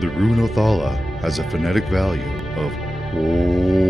The rune Othala has a phonetic value of O.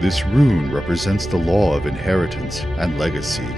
This rune represents the law of inheritance and legacy.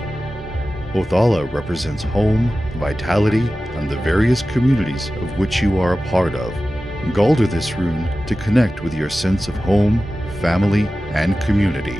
Othala represents home, vitality, and the various communities of which you are a part of. Galdr this rune to connect with your sense of home, family, and community.